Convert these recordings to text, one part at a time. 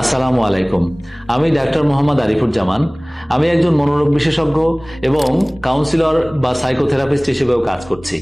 আসসালামু আলাইকুম। আমি ডাক্তার মোহাম্মদ আরিফুজ্জামান। আমি একজন মনোরোগ বিশেষজ্ঞ এবং কাউন্সিলর বা সাইকোথেরাপিস্ট হিসেবেও কাজ করছি।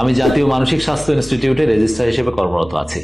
আমি জাতীয় মানসিক স্বাস্থ্য ইনস্টিটিউটে রেজিস্ট্রার হিসেবে কর্মরত আছি।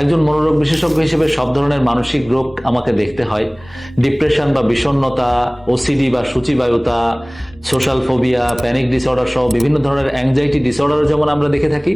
একজন মনোরোগ বিশেষজ্ঞ হিসেবে সব ধরনের মানসিক রোগ আমাকে দেখতে হয়। ডিপ্রেশন বা বিষণ্ণতা ওসিডি বা সূচিবায়ুতা, সোশ্যাল ফোবিয়া, প্যানিক ডিসঅর্ডার সহ বিভিন্ন ধরনের অ্যাংজাইটি ডিসঅর্ডারও যেমন আমরা দেখে থাকি,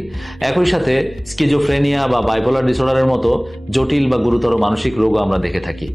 একই সাথে স্কিজোফ্রেনিয়া বা বাইপোলার ডিসঅর্ডারের মতো জটিল বা গুরুতর মানসিক রোগও আমরা দেখে থাকি।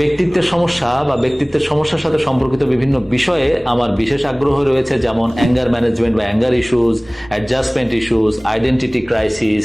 ব্যক্তিত্বের সমস্যা বা ব্যক্তিত্বের সমস্যার সাথে সম্পর্কিত বিভিন্ন বিষয়ে আমার বিশেষ আগ্রহ রয়েছে, যেমন অ্যাঙ্গার ম্যানেজমেন্ট বা anger issues adjustment issues identity crisis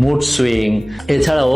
mood swing এছাড়াও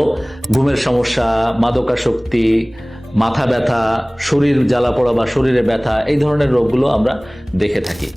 ঘুমের সমস্যা, মাদকাসক্তি মাথা ব্যথা, শরীর জ্বালা পড়া বা শরীরে ব্যথা, এই ধরনের রোগগুলো আমরা দেখে থাকি।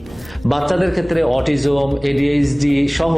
বাচ্চাদের ক্ষেত্রে অটিজম এডিএইচডি সহ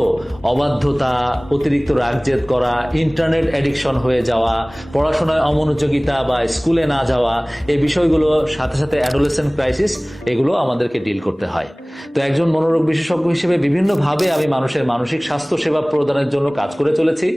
অবাধ্যতা, অতিরিক্ত রাগজেদ করা, ইন্টারনেট অ্যাডিকশন হয়ে যাওয়া, পড়াশোনায় অমনোযোগিতা বা স্কুলে না যাওয়া এই বিষয়গুলো সাথে সাথে অ্যাডোলেসেন্ট ক্রাইসিস, এগুলো আমাদেরকে ডিল করতে হয়। তো একজন মনোরোগ বিশেষজ্ঞ হিসেবে বিভিন্নভাবে আমি মানুষের মানসিক স্বাস্থ্য সেবা প্রদানের জন্য কাজ করে চলেছি।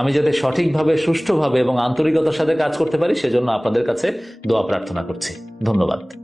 আমি যাতে সঠিকভাবে, সুষ্ঠুভাবে এবং আন্তরিকতার সাথে কাজ করতে পারি, সেজন্য আপনাদের কাছে দোয়া প্রার্থনা করছি। ধন্যবাদ।